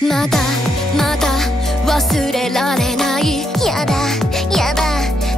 まだまだ忘れられない。やだやだ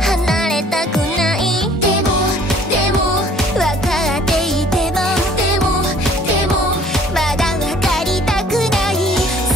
離れたくない。でもでも分かっていても。でもでもまだ分かりたくない。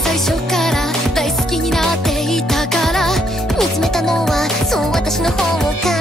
最初から大好きになっていたから。見つめたのはそう私の方か。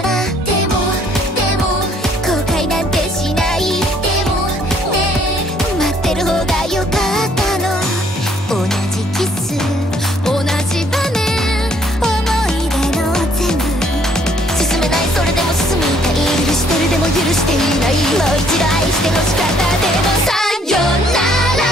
していないもう一度愛してのしかったでもさよなら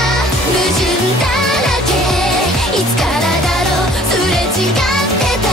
矛盾だらけいつからだろうすれ違ってた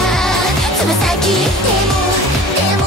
つま先でもでも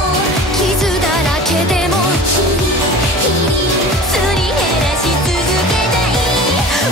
傷だらけでも日に日にすり減らし続けたい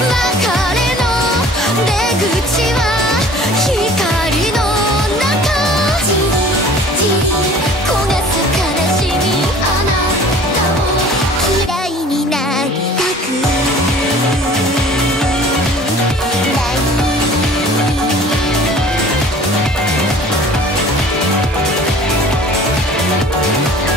別れの出口は光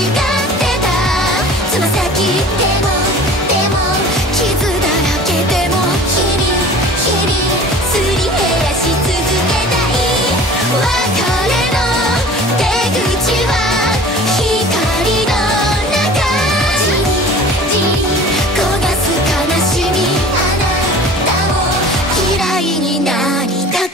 違ってた。つま先でも